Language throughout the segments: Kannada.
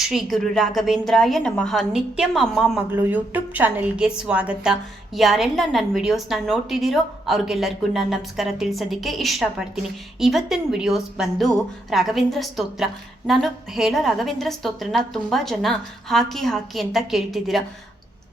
ಶ್ರೀ ಗುರು ರಾಘವೇಂದ್ರಾಯ ನಮಃ. ನಿತ್ಯಂ ಅಮ್ಮ ಮಗಳು ಯೂಟ್ಯೂಬ್ ಚಾನೆಲ್ಗೆ ಸ್ವಾಗತ. ಯಾರೆಲ್ಲ ನನ್ನ ವಿಡಿಯೋಸ್ನ ನೋಡ್ತಿದ್ದೀರೋ ಅವ್ರಿಗೆಲ್ಲರಿಗೂ ನಾನು ನಮಸ್ಕಾರ ತಿಳಿಸೋದಕ್ಕೆ ಇಷ್ಟಪಡ್ತೀನಿ. ಇವತ್ತಿನ ವಿಡಿಯೋಸ್ ಬಂದು ರಾಘವೇಂದ್ರ ಸ್ತೋತ್ರ. ನಾನು ಹೇಳೋ ರಾಘವೇಂದ್ರ ಸ್ತೋತ್ರನ ತುಂಬ ಜನ ಹಾಕಿ ಹಾಕಿ ಅಂತ ಕೇಳ್ತಿದ್ದೀರ.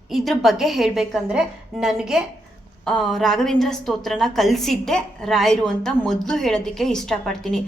ಇದ್ರ ಬಗ್ಗೆ ಹೇಳಬೇಕಂದ್ರೆ, ನನಗೆ ರಾಘವೇಂದ್ರ ಸ್ತೋತ್ರನ ಕಲಿಸಿದ್ದೆ, ರಾಯರು ಅಂತ ಮೊದಲು ಹೇಳೋದಕ್ಕೆ ಇಷ್ಟಪಡ್ತೀನಿ.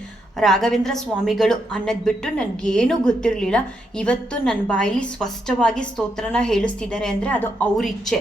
ರಾಘವೇಂದ್ರ ಸ್ವಾಮಿಗಳು ಅನ್ನೋದು ಬಿಟ್ಟು ನನಗೇನು ಗೊತ್ತಿರಲಿಲ್ಲ. ಇವತ್ತು ನನ್ನ ಬಾಯಲ್ಲಿ ಸ್ಪಷ್ಟವಾಗಿ ಸ್ತೋತ್ರನ ಹೇಳಿಸ್ತಿದ್ದಾರೆ ಅಂದರೆ ಅದು ಅವ್ರ ಇಚ್ಛೆ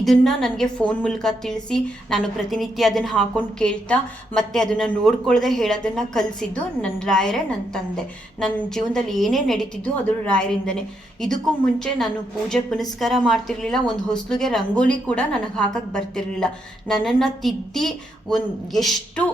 ಇದನ್ನು ನನಗೆ ಫೋನ್ ಮೂಲಕ ತಿಳಿಸಿ ನಾನು ಪ್ರತಿನಿತ್ಯ ಅದನ್ನು ಹಾಕೊಂಡು ಕೇಳ್ತಾ ಮತ್ತೆ ಅದನ್ನು ನೋಡ್ಕೊಳ್ಳದೆ ಹೇಳೋದನ್ನು ಕಲಿಸಿದ್ದು ನನ್ನ ರಾಯರೇ ನನ್ನ ತಂದೆ. ನನ್ನ ಜೀವನದಲ್ಲಿ ಏನೇ ನಡೀತಿದ್ದು ಅದು ರಾಯರಿಂದನೇ. ಇದಕ್ಕೂ ಮುಂಚೆ ನಾನು ಪೂಜೆ ಪುನಸ್ಕಾರ ಮಾಡ್ತಿರ್ಲಿಲ್ಲ, ಒಂದು ಹೊಸಲಿಗೆ ರಂಗೋಲಿ ಕೂಡ ನನಗೆ ಹಾಕಕ್ಕೆ ಬರ್ತಿರ್ಲಿಲ್ಲ. ನನ್ನನ್ನು ತಿದ್ದಿ ಒಂದು ಎಷ್ಟು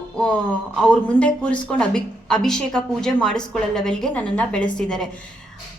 ಅವ್ರ ಮುಂದೆ ಕೂರಿಸ್ಕೊಂಡು ಅಭಿ, ಅಭಿಷೇಕ ಪೂಜೆ ಮಾಡಿಸ್ಕೊಳ್ಳೋ ಲೆವೆಲ್ಗೆ ನನ್ನನ್ನು ಬೆಳೆಸಿದ್ದಾರೆ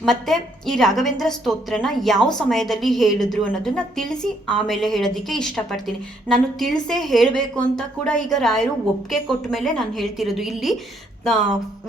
ಮತ್ತೆ ಈ ರಾಘವೇಂದ್ರ ಸ್ತೋತ್ರನ ಯಾವ ಸಮಯದಲ್ಲಿ ಹೇಳಿದ್ರು ಅನ್ನೋದನ್ನ ತಿಳಿಸಿ ಆಮೇಲೆ ಹೇಳೋದಕ್ಕೆ ಇಷ್ಟಪಡ್ತೀನಿ. ನಾನು ತಿಳಿಸೇ ಹೇಳಬೇಕು ಅಂತ ಕೂಡ ಈಗ ರಾಯರು ಒಪ್ಪಿಗೆ ಕೊಟ್ಟ ಮೇಲೆ ನಾನು ಹೇಳ್ತಿರೋದು ಇಲ್ಲಿ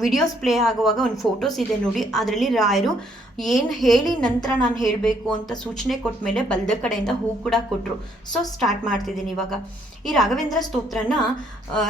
ವಿಡಿಯೋಸ್ ಪ್ಲೇ ಆಗುವಾಗ ಒಂದು ಫೋಟೋಸ್ ಇದೆ ನೋಡಿ, ಅದರಲ್ಲಿ ರಾಯರು ಏನು ಹೇಳಿ ನಂತರ ನಾನು ಹೇಳಬೇಕು ಅಂತ ಸೂಚನೆ ಕೊಟ್ಟ ಮೇಲೆ ಬಲ್ದ ಕಡೆಯಿಂದ ಹೂ ಕೂಡ ಕೊಟ್ಟರು ಸೊ ಸ್ಟಾರ್ಟ್ ಮಾಡ್ತಿದ್ದೀನಿ ಇವಾಗ. ಈ ರಾಘವೇಂದ್ರ ಸ್ತೋತ್ರನ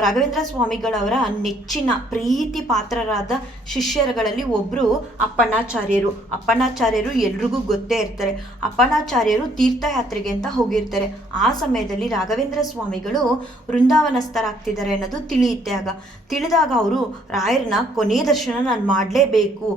ರಾಘವೇಂದ್ರ ಸ್ವಾಮಿಗಳವರ ನೆಚ್ಚಿನ, ಪ್ರೀತಿ ಪಾತ್ರರಾದ ಶಿಷ್ಯರುಗಳಲ್ಲಿ ಒಬ್ಬರು ಅಪ್ಪಣ್ಣಾಚಾರ್ಯರು ಅಪ್ಪಣ್ಣಾಚಾರ್ಯರು ಎಲ್ರಿಗೂ ಗೊತ್ತೇ ಇರ್ತಾರೆ. ಅಪ್ಪಣ್ಣಾಚಾರ್ಯರು ತೀರ್ಥಯಾತ್ರೆಗೆ ಅಂತ ಹೋಗಿರ್ತಾರೆ. ಆ ಸಮಯದಲ್ಲಿ ರಾಘವೇಂದ್ರ ಸ್ವಾಮಿಗಳು ವೃಂದಾವನಸ್ಥರಾಗ್ತಿದ್ದಾರೆ ಅನ್ನೋದು ತಿಳಿಯುತ್ತೆ ಆಗ. ತಿಳಿದಾಗ ಅವರು ರಾಯರನ್ನ ಕೊನೆ ದರ್ಶನ ನಾನು ಮಾಡಲೇಬೇಕು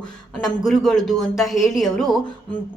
ನಮ್ಮ ಗುರುಗಳದು ಅಂತ ಹೇಳಿ ಅವರು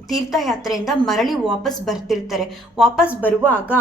ತೀರ್ಥಯಾತ್ರೆಯಿಂದ ಮರಳಿ ವಾಪಸ್ ಬರ್ತಿರ್ತಾರೆ. ವಾಪಸ್ ಬರುವಾಗ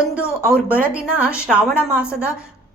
ಒಂದು ಅವ್ರು ಬರೋ ದಿನ ಶ್ರಾವಣ ಮಾಸದ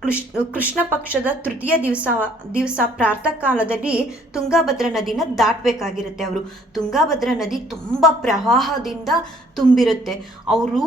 ಕೃಷ್, ಕೃಷ್ಣ ಪಕ್ಷದ ತೃತೀಯ ದಿವಸ ದಿವಸ ಪ್ರಾರ್ಥಕಾಲದಲ್ಲಿ ಕಾಲದಲ್ಲಿ ತುಂಗಾಭದ್ರಾ ನದಿನ ದಾಟಬೇಕಾಗಿರುತ್ತೆ ಅವರು. ತುಂಗಾಭದ್ರಾ ನದಿ ತುಂಬ ಪ್ರವಾಹದಿಂದ ತುಂಬಿರುತ್ತೆ. ಅವರು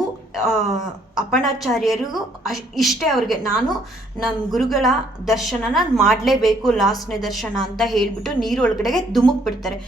ಅಪಣಾಚಾರ್ಯರು ಇಷ್ಟೇ ಅವ್ರಿಗೆ. ನಾನು ನಮ್ಮ ಗುರುಗಳ ದರ್ಶನನ ಮಾಡಲೇಬೇಕು, ಲಾಸ್ಟ್ನೇ ದರ್ಶನ ಅಂತ ಹೇಳಿಬಿಟ್ಟು ನೀರೊಳಗಡೆಗೆ ಧುಮುಕ್ ಬಿಡ್ತಾರೆ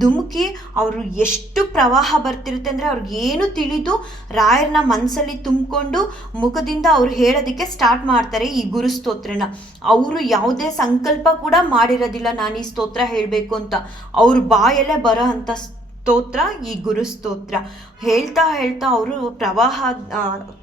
ಧುಮುಕಿ ಅವರು ಎಷ್ಟು ಪ್ರವಾಹ ಬರ್ತಿರುತ್ತೆ ಅಂದರೆ ಅವ್ರಿಗೆ ಏನು ತಿಳಿದು ರಾಯರನ್ನ ಮನಸ್ಸಲ್ಲಿ ತುಂಬಿಕೊಂಡು ಮುಖದಿಂದ ಅವ್ರು ಹೇಳೋದಕ್ಕೆ ಸ್ಟಾರ್ಟ್ ಮಾಡ್ತಾರೆ ಈ ಗುರು ಸ್ತೋತ್ರನ. ಅವರು ಯಾವುದೇ ಸಂಕಲ್ಪ ಕೂಡ ಮಾಡಿರೋದಿಲ್ಲ, ನಾನು ಈ ಸ್ತೋತ್ರ ಹೇಳಬೇಕು ಅಂತ. ಅವ್ರ ಬಾಯಲ್ಲೇ ಬರೋ ಅಂಥ ಸ್ತೋತ್ರ ಈ ಗುರು ಸ್ತೋತ್ರ. ಹೇಳ್ತಾ ಹೇಳ್ತಾ ಅವರು ಪ್ರವಾಹ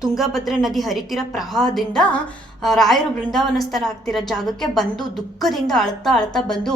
ತುಂಗಭದ್ರಾ ನದಿ ಹರಿತಿರೋ ಪ್ರವಾಹದಿಂದ ರಾಯರು ಬೃಂದಾವನಸ್ಥರಾಗ್ತಿರ ಜಾಗಕ್ಕೆ ಬಂದು ದುಃಖದಿಂದ ಅಳ್ತಾ ಅಳ್ತಾ ಬಂದು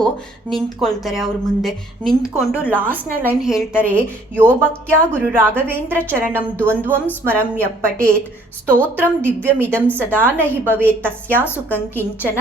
ನಿಂತ್ಕೊಳ್ತಾರೆ ಅವ್ರ ಮುಂದೆ. ನಿಂತ್ಕೊಂಡು ಲಾಸ್ಟ್ನೇ ಲೈನ್ ಹೇಳ್ತಾರೆ, ಯೋ ಭಕ್ತ್ಯ ಗುರು ರಾಘವೇಂದ್ರ ಚರಣಂ ದ್ವಂದ್ವಂ ಸ್ಮರಂ ಯಪ್ಪಟೇತ್, ಸ್ತೋತ್ರಂ ದಿವ್ಯಮಿದಂ ಸದಾ ನಹಿ ಭವೇತ್, ತಸ್ಯಾ ಸುಖಂ ಕಿಂಚನ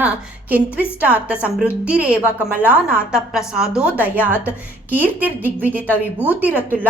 ಕೆಂತ್ವಿಷ್ಟಾರ್ಥ ಸಮೃದ್ಧಿರೇವ ಕಮಲಾನಾಥ ಪ್ರಸಾದೋದಯಾತ್, ಕೀರ್ತಿರ್ ದಿಗ್ವಿದಿತ ವಿಭೂತಿರತುಲ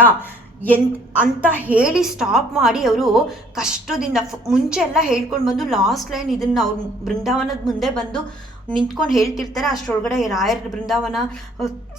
ಎನ್ ಅಂತ ಹೇಳಿ ಸ್ಟಾಪ್ ಮಾಡಿ ಅವರು ಕಷ್ಟದಿಂದ ಮುಂಚೆ ಎಲ್ಲ ಹೇಳ್ಕೊಂಡು ಬಂದು ಲಾಸ್ಟ್ ಲೈನ್ ಇದನ್ನು ಅವ್ರು ಬೃಂದಾವನದ ಮುಂದೆ ಬಂದು ನಿಂತ್ಕೊಂಡು ಹೇಳ್ತಿರ್ತಾರೆ. ಅಷ್ಟರೊಳಗಡೆ ರಾಯರ ಬೃಂದಾವನ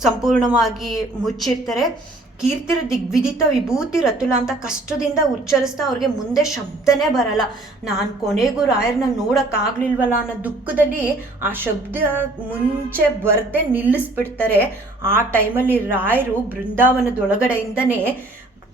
ಸಂಪೂರ್ಣವಾಗಿ ಮುಚ್ಚಿರ್ತಾರೆ. ಕೀರ್ತಿರ ದಿಗ್ವಿದಿತ ವಿಭೂತಿ ರತುಲ ಅಂತ ಕಷ್ಟದಿಂದ ಉಚ್ಚರಿಸ್ತಾ ಅವ್ರಿಗೆ ಮುಂದೆ ಶಬ್ದನೇ ಬರಲ್ಲ. ನಾನು ಕೊನೆಗೂ ರಾಯರನ್ನ ನೋಡೋಕ್ಕಾಗ್ಲಿಲ್ವಲ್ಲ ಅನ್ನೋ ದುಃಖದಲ್ಲಿ ಆ ಶಬ್ದ ಮುಂಚೆ ಬರದೆ ನಿಲ್ಲಿಸ್ಬಿಡ್ತಾರೆ. ಆ ಟೈಮಲ್ಲಿ ರಾಯರು ಬೃಂದಾವನದೊಳಗಡೆಯಿಂದನೇ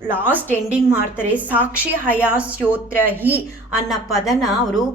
ಲಾಸ್ಟ್ ಎಂಡಿಂಗ್ ಮಾಡ್ತಾರೆ. ಸಾಕ್ಷಿ ಹಯಾಸ್ಯೋತ್ರ ಹಿ ಅನ್ನೋ ಪದನ ಅವರು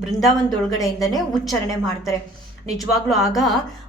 ಬೃಂದಾವನದೊಳಗಡೆಯಿಂದನೇ ಉಚ್ಚಾರಣೆ ಮಾಡ್ತಾರೆ. ನಿಜವಾಗ್ಲೂ ಆಗ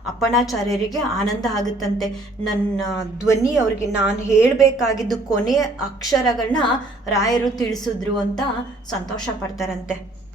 ಅಪ್ಪಣಾಚಾರ್ಯರಿಗೆ ಆನಂದ ಆಗುತ್ತಂತೆ. ನನ್ನ ಧ್ವನಿ ಅವ್ರಿಗೆ ನಾನು ಹೇಳಬೇಕಾಗಿದ್ದು ಕೊನೆಯ ಅಕ್ಷರಗಳನ್ನ ರಾಯರು ತಿಳಿಸಿದ್ರು ಅಂತ ಸಂತೋಷ ಪಡ್ತಾರಂತೆ.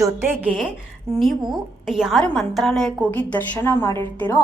ಜೊತೆಗೆ ನೀವು ಯಾರು ಮಂತ್ರಾಲಯಕ್ಕೆ ಹೋಗಿ ದರ್ಶನ ಮಾಡಿರ್ತೀರೋ,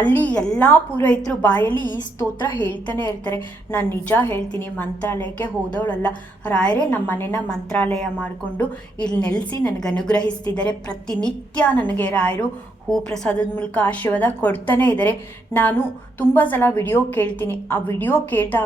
ಅಲ್ಲಿ ಎಲ್ಲ ಪುರೋಹಿತರು ಬಾಯಲ್ಲಿ ಈ ಸ್ತೋತ್ರ ಹೇಳ್ತಾನೆ ಇರ್ತಾರೆ. ನಾನು ನಿಜ ಹೇಳ್ತೀನಿ, ಮಂತ್ರಾಲಯಕ್ಕೆ ಹೋದವಳಲ್ಲ. ರಾಯರೇ ನಮ್ಮ ಮನೇನ ಮಂತ್ರಾಲಯ ಮಾಡಿಕೊಂಡು ಇಲ್ಲಿ ನೆಲೆಸಿ ನನಗೆ ಅನುಗ್ರಹಿಸ್ತಿದ್ದಾರೆ ಪ್ರತಿನಿತ್ಯ ನನಗೆ ರಾಯರು ಹೂ ಪ್ರಸಾದದ ಮೂಲಕ ಆಶೀರ್ವಾದ ಕೊಡ್ತಾನೆ ಇದ್ದಾರೆ ನಾನು ತುಂಬ ಸಲ ವಿಡಿಯೋ ಕೇಳ್ತೀನಿ. ಆ ವಿಡಿಯೋ ಕೇಳ್ತಾ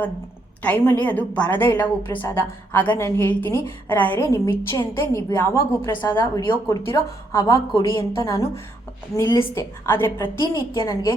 ಟೈಮಲ್ಲಿ ಅದು ಬರದೇ ಇಲ್ಲ ಉಪ್ರಸಾದ ಆಗ ನಾನು ಹೇಳ್ತೀನಿ, ರಾಯರೇ ನಿಮ್ಮ ಇಚ್ಛೆಯಂತೆ ನೀವು ಯಾವಾಗ ಉಪ್ರಸಾದ ವಿಡಿಯೋ ಕೊಡ್ತೀರೋ ಆವಾಗ ಕೊಡಿ ಅಂತ ನಾನು ನಿಲ್ಲಿಸಿದೆ. ಆದರೆ ಪ್ರತಿನಿತ್ಯ ನನಗೆ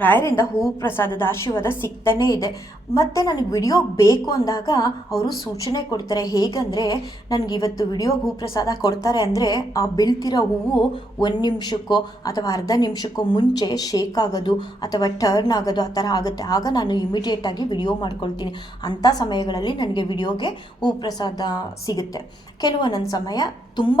ರಾಯರಿಂದ ಹೂ ಪ್ರಸಾದದ ಆಶೀರ್ವಾದ ಸಿಗ್ತಾನೇ ಇದೆ. ಮತ್ತು ನನಗೆ ವಿಡಿಯೋ ಬೇಕು ಅಂದಾಗ ಅವರು ಸೂಚನೆ ಕೊಡ್ತಾರೆ. ಹೇಗಂದರೆ ನನಗೆ ಇವತ್ತು ವಿಡಿಯೋಗೆ ಹೂ ಪ್ರಸಾದ ಕೊಡ್ತಾರೆ ಅಂದರೆ ಆ ಬೀಳ್ತಿರೋ ಹೂವು ಒಂದು ನಿಮಿಷಕ್ಕೋ ಅಥವಾ ಅರ್ಧ ನಿಮಿಷಕ್ಕೋ ಮುಂಚೆ ಶೇಕ್ ಆಗೋದು ಅಥವಾ ಟರ್ನ್ ಆಗೋದು ಆ ಥರ ಆಗುತ್ತೆ. ಆಗ ನಾನು ಇಮಿಡಿಯೇಟಾಗಿ ವಿಡಿಯೋ ಮಾಡ್ಕೊಳ್ತೀನಿ. ಅಂಥ ಸಮಯಗಳಲ್ಲಿ ನನಗೆ ವಿಡಿಯೋಗೆ ಹೂ ಪ್ರಸಾದ ಸಿಗುತ್ತೆ. ಕೆಲವೊಂದೊಂದು ಸಮಯ, ತುಂಬ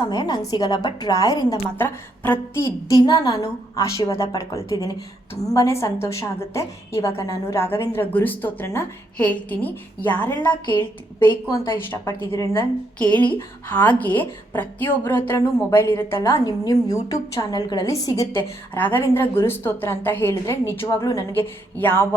ಸಮಯ ನಂಗೆ ಸಿಗಲ್ಲ ಬಟ್ ರಾಯರಿಂದ ಮಾತ್ರ ಪ್ರತಿದಿನ ನಾನು ಆಶೀರ್ವಾದ ಪಡ್ಕೊಳ್ತಿದ್ದೀನಿ. ತುಂಬಾ ಸಂತೋಷ ಆಗುತ್ತೆ. ಇವಾಗ ನಾನು ರಾಘವೇಂದ್ರ ಗುರುಸ್ತೋತ್ರನ ಹೇಳ್ತೀನಿ. ಯಾರೆಲ್ಲ ಕೇಳ್ತಿ ಬೇಕು ಅಂತ ಇಷ್ಟಪಡ್ತಿದ್ದೀರಿಂದ ಕೇಳಿ, ಹಾಗೆ ಪ್ರತಿಯೊಬ್ಬರ ಹತ್ರನೂ ಮೊಬೈಲ್ ಇರುತ್ತಲ್ಲ ನಿಮ್ಮ ನಿಮ್ಮ ಯೂಟ್ಯೂಬ್ ಚಾನಲ್ಗಳಲ್ಲಿ ಸಿಗುತ್ತೆ. ರಾಘವೇಂದ್ರ ಗುರುಸ್ತೋತ್ರ ಅಂತ ಹೇಳಿದರೆ ನಿಜವಾಗ್ಲೂ ನನಗೆ ಯಾವ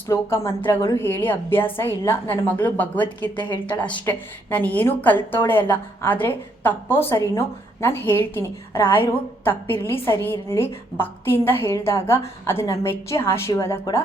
ಶ್ಲೋಕ ಮಂತ್ರಗಳು ಹೇಳಿ ಅಭ್ಯಾಸ ಇಲ್ಲ. ನನ್ನ ಮಗಳು ಭಗವದ್ಗೀತೆ ಹೇಳ್ತಾಳೆ ಅಷ್ಟೇ. ನಾನು ಏನೂ ಕಲ್ತೋಳೆ ಅಲ್ಲ. ಆದರೆ ತಪ್ಪೋ ಸರಿನೋ ನಾನು ಹೇಳ್ತೀನಿ. ರಾಯರು ತಪ್ಪಿರಲಿ ಸರಿ ಇರಲಿ ಭಕ್ತಿಯಿಂದ ಹೇಳಿದಾಗ ಅದನ್ನು ಮೆಚ್ಚಿ ಆಶೀರ್ವಾದ ಕೂಡ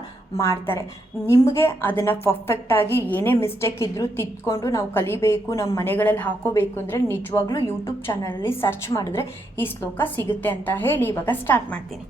ಮಾಡ್ತಾರೆ. ನಿಮಗೆ ಅದನ್ನು ಪರ್ಫೆಕ್ಟಾಗಿ ಏನೇ ಮಿಸ್ಟೇಕ್ ಇದ್ದರೂ ತಿದ್ಕೊಂಡು ನಾವು ಕಲಿಬೇಕು ನಮ್ಮ ಮನೆಗಳಲ್ಲಿ ಹಾಕೋಬೇಕು ಅಂದರೆ ನಿಜವಾಗ್ಲೂ ಯೂಟ್ಯೂಬ್ ಚಾನಲಲ್ಲಿ ಸರ್ಚ್ ಮಾಡಿದ್ರೆ ಈ ಶ್ಲೋಕ ಸಿಗುತ್ತೆ ಅಂತ ಹೇಳಿ ಇವಾಗ ಸ್ಟಾರ್ಟ್ ಮಾಡ್ತೀನಿ.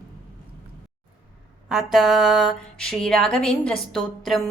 ಅಥ ಶ್ರೀರಾಘವೇಂದ್ರಸ್ತೋತ್ರಂ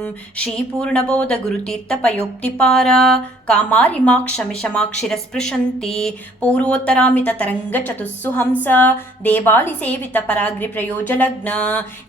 ಸೇವಿತ ಪರಾಗ್ರಿ ಪ್ರಯೋಜಲಗ್ನ ದೇವಾಲಿಸೇವಿತಪರಾಗ್ರಿಪ್ರಯೋಜಲಗ್ನ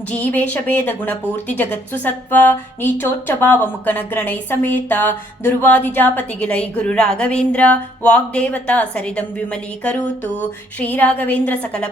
ಜೀವೇಶಭೇದಗುಣಪೂರ್ತಿ ಜಗತ್ಸು ಸತ್ವ नीचोच्चभावमुखनग्रणै ಸಮೇತ ದುರ್ವಾದಿಜಾಪತಿಗಿಲೈ ಗುರು ರಾಘವೇಂದ್ರ ವಾಗ್ದೇವತಾ ಸರಿದಂ ವಿಮಲೀಕರೋತು ಶ್ರೀರಾಘವೇಂದ್ರ ಸಕಲ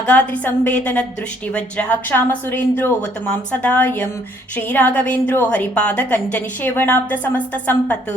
अगाद्रिसंवेदनदृष्टिवज्रः क्षामसुरेन्द्रो उत मां सदायं श्रीराघवेन्द्रो हरिपादकञ्जनिषेवणाब्दसमस्तसम्पत्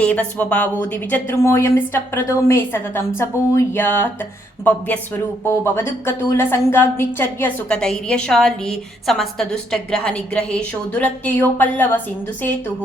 देवस्वभावो दिविजद्रुमोऽयमिष्टप्रदो मे सततं सबूयात् भव्यस्वरूपो भवदुःखतूलसङ्गाग्निचर्य सुखधैर्यशाली समस्तदुष्टग्रहनिग्रहेशो दुरत्ययो पल्लव सिन्धुसेतुः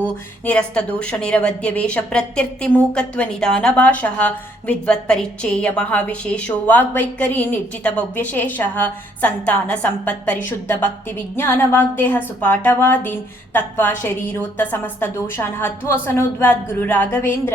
निरस्तदोषनिरवद्यवेश प्रत्यर्तिमूकत्वनिदानभाषः विद्वत्परिच्छेय महाविशेषो वाग्वैखरी निर्जितभव्यशे ಭವ್ಯಶೇಷಃ ಸಂತಾನ ಸಂಪತ್ ಪರಿಶುದ್ಧ ಭಕ್ತಿ ವಿಜ್ಞಾನ ವಾಗ್ದೇಹ ಸುಪಾಠವಾದೀನ್ ತತ್ವ ಶರೀರೋತ್ತ ಸಮಸ್ತ ದೋಷಾನ್ ಹತ್ವೋಸನೋದ್ವಾದ್ ಗುರು ರಾಘವೇಂದ್ರ.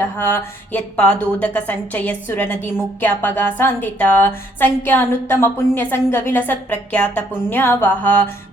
ಯತ್ಪಾದೋದಕ ಸಂಚಯ ಸುರ ನದಿ ಮುಖ್ಯಾಪಗಾಸಾಂದಿತ ಸಂಖ್ಯಾನುತ್ತಮ ಪುಣ್ಯ ಸಂಘ ವಿಲಸತ್ ಪ್ರಖ್ಯಾತ ಪುಣ್ಯಾವಹ.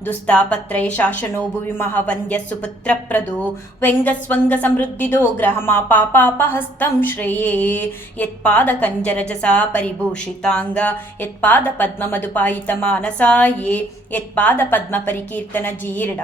ದುಸ್ತಾಪತ್ರಯ ಶಾಸನೋ ಭುವಿ ಮಹಾವಂದ್ಯ ಸುಪುತ್ರ ಪ್ರದೋ. ವ್ಯಂಗಸ್ವಂಗ ಸಮೃದ್ಧಿದೋ ಗ್ರಹಮಾ ಪಾಪಾಪಹಸ್ತಂ ಶ್ರೇಯೇ. ಯತ್ಪಾದ ಕಂಜರಜಸ ಪರಿಭೂಷಿತಾಂಗ. ಯತ್ಪಾದ ಪದ್ಮ ಮಧುಪಾಯಿತ ಮಾನಸಾಯೇ ಯತ್ಪಾದ ಪದ್ಮ ಪರಿಕೀರ್ತನ ಜೀರ್ಣ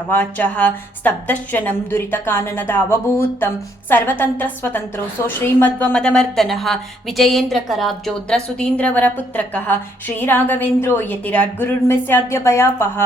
ಸ್ತಬ್ಧಶನಂ ದುರಿತ ಕಾನನದ ಅವಭೂತಂ ಸರ್ವತಂತ್ರ ಸ್ವತಂತ್ರೋಸೋ ಶ್ರೀಮಧ್ವಮದಮರ್ದನಃ ವಿಜಯೇಂದ್ರ ಕರಾಬ್ಜೋದ್ರ ಸುಧೀಂದ್ರವರ ಪುತ್ರಕಃ ಶ್ರೀರಾಘವೇಂದ್ರೋ ಯತಿರಾಟ್ ಗುರುರ್ಮೆಸ್ಯಾದ್ಯ ಭಯಾಪಹ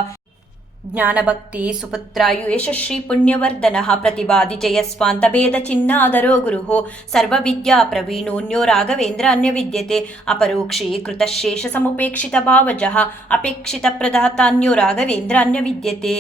ಜ್ಞಾನಭಕ್ತಿ, ಸುಪುತ್ರಾಯು ಯಶಶ್ರೀ ಪುಣ್ಯವರ್ಧನ, ಪ್ರತಿವಾದಿ ಜಯಸ್ವಾಂತ ಭೇದ ಚಿನ್ನಾದರೋ ಗುರು ಸರ್ವವಿದ್ಯಾ ಪ್ರವೀಣೋನ್ಯೋ ರಾಘವೇಂದ್ರ ಅನ್ಯ ವಿದ್ಯತೆ ಅಪರೋಕ್ಷಿ ಕೃತಶೇಷ ಸಮುಪೇಕ್ಷಿತ ಭಾವಜಃ ಅಪೇಕ್ಷಿತ ಪ್ರದಾತಾನ್ಯೋ ರಾಘವೇಂದ್ರ ಅನ್ಯ ವಿದ್ಯತೆ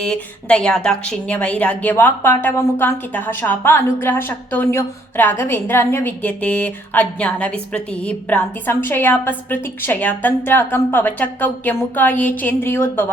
ದಯಾ ದಾಕ್ಷಿಣ್ಯ ವೈರಾಗ್ಯ ವಾಕ್ಪಾಟವ ಮುಖಾಂಕಿತ, ಶಾಪ ಅನುಗ್ರಹ ಶಕ್ತೋನ್ಯೋ ರಾಘವೇಂದ್ರ ಅನ್ಯ ವಿದ್ಯತೆ ಅಜ್ಞಾನ ವಿಸ್ಮೃತಿ, ಭ್ರಾಂತಿ ಸಂಶಯಾಪಸ್ಮೃತಿ ಕ್ಷಯ, ತಂತ್ರ, ಕಂಪವ ಚಕ್ಕೌಕ್ಯ ಮುಖಾಯೇ ಚೇಂದ್ರಿಯೋದ್ಭವ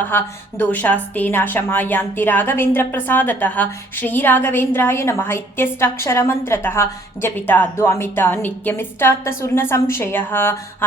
ದೋಷಾಸ್ತೆ नाशमायान्ति राघवेन्द्रप्रसादतः श्रीराघवेन्द्राय नमः इत्यष्टाक्षरमन्त्रतः जपिता द्वामिता नित्यमिष्टार्थसुर्णसंशयः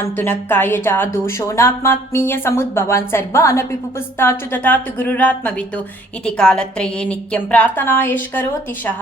अन्तुनक्काय च दोषो नात्मात्मीयसमुद्भवान् सर्वानपि पुपुस्ताचु ददातु गुरुरात्मवितु इति कालत्रये नित्यं प्रार्थनायष्करोति शः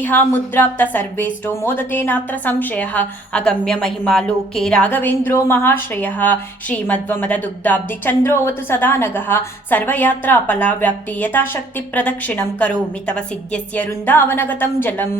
इहा मुद्राप्त सर्वेष्टो मोदते नात्र संशयः अगम्यमहिमा लोके राघवेन्द्रो महाश्रयः श्रीमद्वमददुग्धाब्धिचन्द्रोऽवतु सदा नगः सर्वयात्रापला व्याप्ति यथाशक्ति प्रदक्षिणं करोमि तव सिद्ध्यस्य रुन्दावनगतं जलं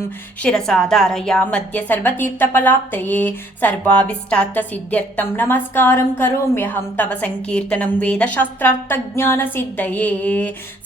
शिरसाधारया मध्य सर्वतीर्थफलाप्तये सर्वाभिष्टार्थसिद्ध्यर्थं नमस्कारं करोम्यहं तव सङ्कीर्तनं वेदशास्त्रार्थज्ञानसिद्धये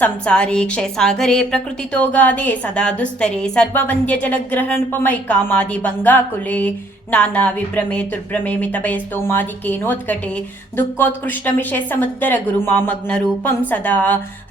संसारे क्षयसागरे प्रकृतितो गादे सदा दुस्तरे सर्ववन्द्यजलग्रहणोपमैकामादिभङ्गाकुले ಸಂಕೀರ್ತನಂ ವೇದಶಾಸ್ತ್ರಾರ್ಥಜ್ಞಾನ ಸಿದ್ಧಯೇ ಸಂಸಾರೇ ಕ್ಷಯಸಾಗರೆ ಪ್ರಕೃತಿತೋ ಗಾದೆ ಸದಾ ದುಸ್ತರೆ ಸರ್ವವಂದ್ಯ ಜಲಗ್ರಹಣುಪಮೈ ಕಾಮಾದಿ ಭಂಗಾಕುಲೆ ನಾನಾ ವಿಭ್ರಮೆ ದುರ್ಭ್ರಮೆ ಮಿತ ಭಯಸ್ತೋಮಾದಿಕೇನೋತ್ಕಟೆ ದುಃಖೋತ್ಕೃಷ್ಟಮಿಷೆ ಸಮುದ್ದರ ಗುರು ಮಾಮಗ್ನ ರೂಪಂ ಸದಾ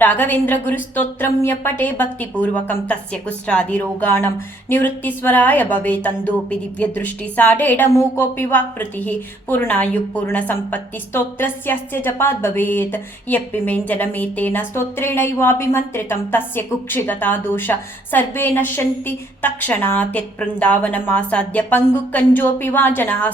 ರಾಘವೇಂದ್ರ ಗುರುಸ್ತೋತ್ರಂ ಯಪಟೆ ಭಕ್ತಿಪೂರ್ವಕಂ ತಸ್ಯ ಕುಷ್ಠಾದಿರೋಗಾಣಂ ನಿವೃತ್ತಿಸ್ವರಾಯ ಭವೆ ತಂದೋಪಿ ದಿವ್ಯದೃಷ್ಟಿ ಸಾಡೇಡ ಮೂಕೋಪಿ ವಾಕ್ಪೃತಿಃ ಪೂರ್ಣಾಯು ಪೂರ್ಣ ಸಂಪತ್ತಿ ಸ್ತೋತ್ರಸ್ಯಾಸ್ಯ ಜಪಾದ್ ಭವೇತ್ ಯಪ್ಪಿ ಮೇಂಜಲಮೇತೇನ ಸ್ತೋತ್ರೇಣೈವಾಭಿಮಂತ್ರಿತಂ ತಸ್ಯ ಕುಕ್ಷಿಗತಾ ದೋಷ ಸರ್ವೇ ನಶ್ಯಂತಿ ತಕ್ಷಣಾತ್ ಯತ್ಬೃಂದಾವನಮಾಸಾದ್ಯ ಪಂಗು ಕಂಜೋಪಿ मञ्जोऽपि वा जनः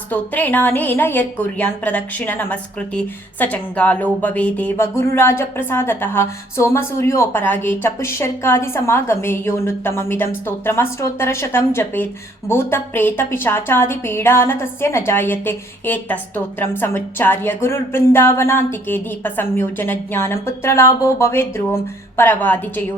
स्तोत्रेणानेन यत्कुर्यान् प्रदक्षिण नमस्कृति सचङ्गालो भवेदेव गुरुराजप्रसादतः सोमसूर्योपरागे चपुष्यर्कादिसमागमे योऽनुत्तममिदं स्तोत्रमष्टोत्तरशतं जपेत् भूतप्रेतपिशाचादिपीडा न तस्य न जायते एतस्तोत्रं समुच्चार्य गुरुर्वृन्दावनान्तिके दीपसंयोजनज्ञानं पुत्रलाभो भवेद्रुवम् పరవాదిజయో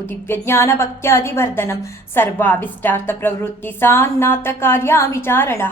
దివ్యజ్ఞానభక్త్యాదివర్ధనం. సర్వాభిష్టార్థప్రవృత్తి సాన్నాత కార్యావిచారణ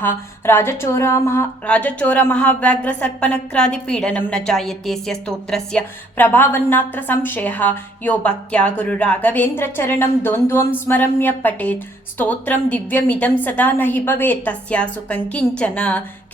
రాజచోరామహ రాజచోరమహావ్యాఘ్రసర్పణక్రాదిపీడనం న జాయతేస్య స్తోత్రస్య ప్రభావన్నాత్ర సంశయः. यो भक्त्या गुरुराघवेन्द्रचरणं द्वन्द्वं स्मरम्य पठेत् स्तोत्रं दिव्यमिदं सदा न हि भवेत् तस्या सुखं किञ्चन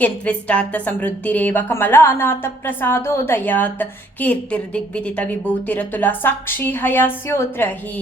किन्त्विष्टार्थसमृद्धिरेव कमलानाथप्रसादोदयात्। कीर्तिर्दिग्विदितविभूतिरतुला साक्षी हयास्योऽत्र हि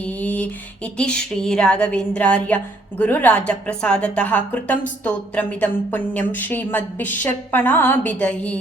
इति श्रीराघवेन्द्रार्य गुरुराजप्रसादतः कृतं स्तोत्रमिदं पुण्यं श्रीमद्भिषर्पणाभिदहि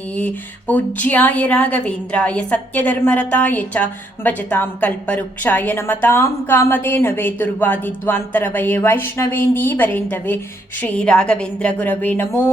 पूज्याय राघवेन्द्राय सत्यधर्मरताय च भजतां कल्पवृक्षाय नमतां कामधेनवे दुर्वादिद्वान्तरवये वैष्णवेन्दीवरेन्दवे। श्रीराघवेन्द्रगुरवे नमो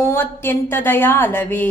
ದಯಾ ಅಲವೇ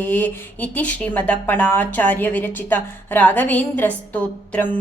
ಇತಿ ಶ್ರೀಮದಪ್ಪಣಾಚಾರ್ಯ ವಿರಚಿತ ರಾಘವೇಂದ್ರ ಸ್ತೋತ್ರಂ.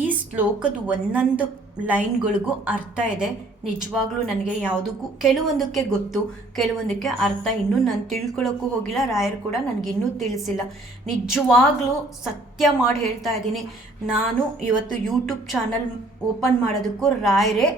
ಈ ಶ್ಲೋಕದ ಒಂದೊಂದು ಲೈನ್ಗಳಿಗೂ ಅರ್ಥ ಇದೆ. ನಿಜವಾಗ್ಲೂ ನನಗೆ ಯಾವುದಕ್ಕೂ ಕೆಲವೊಂದಕ್ಕೆ ಗೊತ್ತು, ಕೆಲವೊಂದಕ್ಕೆ ಅರ್ಥ ಇನ್ನೂ ನಾನು ತಿಳ್ಕೊಳ್ಳೋಕ್ಕೂ ಹೋಗಿಲ್ಲ, ರಾಯರು ಕೂಡ ನನಗಿನ್ನೂ ತಿಳಿಸಿಲ್ಲ. ನಿಜವಾಗ್ಲೂ ಸತ್ಯ ಮಾಡಿ ಹೇಳ್ತಾ ಇದ್ದೀನಿ. ನಾನು ಇವತ್ತು ಯೂಟ್ಯೂಬ್ ಚಾನಲ್ ಓಪನ್ ಮಾಡೋದಕ್ಕೂ ರಾಯರೇ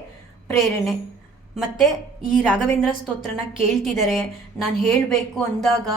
ಪ್ರೇರಣೆ. ಮತ್ತು ಈ ರಾಘವೇಂದ್ರ ಸ್ತೋತ್ರನ ಕೇಳ್ತಿದ್ದಾರೆ ನಾನು ಹೇಳಬೇಕು ಅಂದಾಗ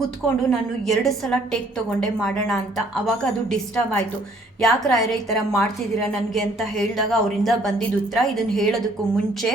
ಕೂತ್ಕೊಂಡು ನಾನು ಎರಡು ಸಲ ಟೇಕ್ ತೊಗೊಂಡೆ ಮಾಡೋಣ ಅಂತ. ಆವಾಗ ಅದು ಡಿಸ್ಟರ್ಬ್ ಆಯಿತು. ಯಾಕೆ ರಾಯರ ಈ ಥರ ಮಾಡ್ತಿದ್ದೀರಾ ನನಗೆ ಅಂತ ಹೇಳಿದಾಗ ಅವರಿಂದ ಬಂದಿದ್ದ ಉತ್ತರ ಇದನ್ನು ಹೇಳೋದಕ್ಕೂ ಮುಂಚೆ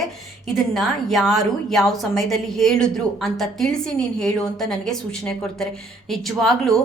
ಇದನ್ನು ಯಾರು ಯಾವ ಸಮಯದಲ್ಲಿ ಹೇಳಿದ್ರು ಅಂತ ತಿಳಿಸಿ ನೀನು ಹೇಳು ಅಂತ ನನಗೆ ಸೂಚನೆ ಕೊಡ್ತಾರೆ. ನಿಜವಾಗ್ಲೂ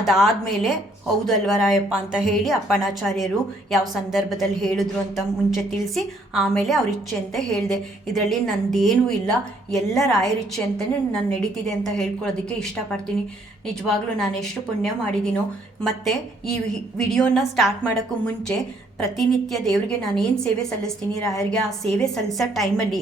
ಅದಾದಮೇಲೆ ಹೌದಲ್ವ ರಾಯಪ್ಪ ಅಂತ ಹೇಳಿ ಅಪ್ಪಣಾಚಾರ್ಯರು ಯಾವ ಸಂದರ್ಭದಲ್ಲಿ ಹೇಳಿದ್ರು ಅಂತ ಮುಂಚೆ ತಿಳಿಸಿ ಆಮೇಲೆ ಅವ್ರ ಇಚ್ಛೆ ಅಂತ ಹೇಳಿದೆ. ಇದರಲ್ಲಿ ನಂದೇನೂ ಇಲ್ಲ, ಎಲ್ಲ ರಾಯರ ಇಚ್ಛೆ ಅಂತಲೇ ನಾನು ನಡೀತಿದೆ ಅಂತ ಹೇಳ್ಕೊಳ್ಳೋದಕ್ಕೆ ಇಷ್ಟಪಡ್ತೀನಿ. ನಿಜವಾಗ್ಲೂ ನಾನು ಎಷ್ಟು ಪುಣ್ಯ ಮಾಡಿದ್ದೀನೋ ಮತ್ತು ಈ ವಿಡಿಯೋನ ಸ್ಟಾರ್ಟ್ ಮಾಡೋಕ್ಕೂ ಮುಂಚೆ ಪ್ರತಿನಿತ್ಯ ದೇವರಿಗೆ ನಾನು ಏನು ಸೇವೆ ಸಲ್ಲಿಸ್ತೀನಿ, ರಾಯರಿಗೆ ಆ ಸೇವೆ ಸಲ್ಲಿಸೋ ಟೈಮಲ್ಲಿ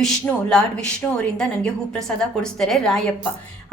ವಿಷ್ಣು, ಲಾರ್ಡ್ ವಿಷ್ಣು ಅವರಿಂದ ನನಗೆ ಹೂಪ್ರಸಾದ ಕೊಡಿಸ್ತಾರೆ ರಾಯಪ್ಪ.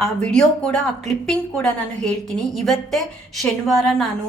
ಆ ವಿಡಿಯೋ ಕೂಡ, ಆ ಕ್ಲಿಪ್ಪಿಂಗ್ ಕೂಡ ನಾನು ಹೇಳ್ತೀನಿ. ಇವತ್ತೇ ಶನಿವಾರ ನಾನು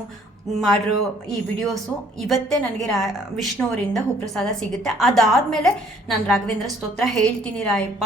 ಮಾಡಿರೋ ಈ ವಿಡಿಯೋಸು ಇವತ್ತೇ ನನಗೆ ರಾ, ವಿಷ್ಣುವರಿಂದ ಹೂಪ್ರಸಾದ ಸಿಗುತ್ತೆ. ಅದಾದಮೇಲೆ ನಾನು ರಾಘವೇಂದ್ರ ಸ್ತೋತ್ರ ಹೇಳ್ತೀನಿ ರಾಯಪ್ಪ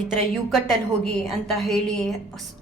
ಈ ಥರ ಯು ಕಟ್ಟಲ್ಲಿ ಹೋಗಿ ಅಂತ ಹೇಳಿ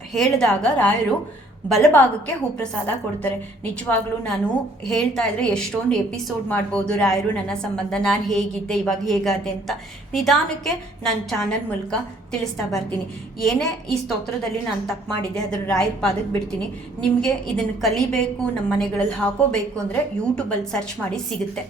ಹೇಳಿದಾಗ ರಾಯರು ಬಲಭಾಗಕ್ಕೆ ಹೂಪ್ರಸಾದ ಕೊಡ್ತಾರೆ. ನಿಜವಾಗ್ಲೂ ನಾನು ಹೇಳ್ತಾ ಇದ್ರೆ ಎಷ್ಟೊಂದು ಎಪಿಸೋಡ್ ಮಾಡ್ಬೋದು ರಾಯರು, ನನ್ನ ಸಂಬಂಧ, ನಾನು ಹೇಗಿದ್ದೆ, ಇವಾಗ ಹೇಗಾದೆ ಅಂತ. ನಿಧಾನಕ್ಕೆ ನನ್ನ ಚಾನಲ್ ಮೂಲಕ ತಿಳಿಸ್ತಾ ಬರ್ತೀನಿ. ಏನೇ ಈ ಸ್ತೋತ್ರದಲ್ಲಿ ನಾನು ತಪ್ಪು ಮಾಡಿದ್ದೆ, ಅದರ ರಾಯರ ಪಾದಕ್ಕೆ ಬಿಡ್ತೀನಿ. ನಿಮಗೆ ಇದನ್ನು ಕಲಿಬೇಕು ನಮ್ಮ ಮನೆಗಳಲ್ಲಿ ಹಾಕೋಬೇಕು ಅಂದರೆ ಯೂಟ್ಯೂಬಲ್ಲಿ ಸರ್ಚ್ ಮಾಡಿ ಸಿಗುತ್ತೆ.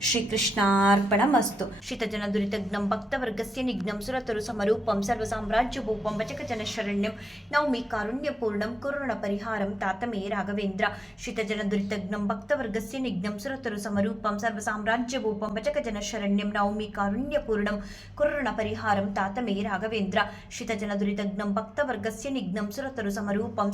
ಶ್ರೀಕೃಷ್ಣಾರ್ಪಣಮಸ್ತು ಶಿತಜನ ದುರಿತಜ್ಞಂ ಭಕ್ತವರ್ಗಸ್ಯ ನಿಘ್ನಂ ಸುರತರು ಸಮರೂಪಂ ಸರ್ವಸಾಮ್ರಾಜ್ಯಭೂಪಂ ವಚಕಜನ ಶರಣ್ಯಂ ನೌಮಿ ಕಾರುಣ್ಯಪೂರ್ಣಂ ಕುರುಣ ಪರಿಹಾರಂ ತಾತಮೇ ರಾಘವೇಂದ್ರ ಶಿತಜನ ದುರಿತಜ್ಞಂ ಭಕ್ತವರ್ಗಸ್ಯ ನಿಘ್ನಂ ಸುರತರು ಸಮರೂಪಂ ಸರ್ವಸಾಮ್ರಾಜ್ಯಭೂಪಂ ವಚಕಜನ ಶರಣ್ಯಂ ನೌಮಿ ಕಾರುಣ್ಯಪೂರ್ಣಂ ಕುರುಣ ಪರಿಹಾರಂ ತಾತಮೇ ರಾಘವೇಂದ್ರ ಶಿತಜನ ದುರಿತಜ್ಞಂ ಭಕ್ತವರ್ಗಸ್ಯ ನಿಘ್ನಂ ಸುರತರು ಸಮರೂಪಂ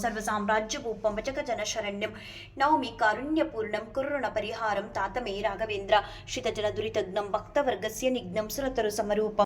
ಸರ್ವಸಾಮ್ರಾಜ್ಯಭೂಪಂ ವಚಕಜನ ಶರಣ್ಯಂ ನೌಮಿ ಕಾರುಣ್ಯಪೂರ್ಣಂ ಕುರುಣ ಪರಿಹಾರಂ ತಾತಮೇ ರಾಘವೇಂದ್ರ ಶಿತಜನ ದುರಿತಜ್ಞಂ ಭಕ್ತವರ್ಗಸ್ಯ ನಿಘ್ನಂ ಸುರತರು ಸಮರೂಪಂ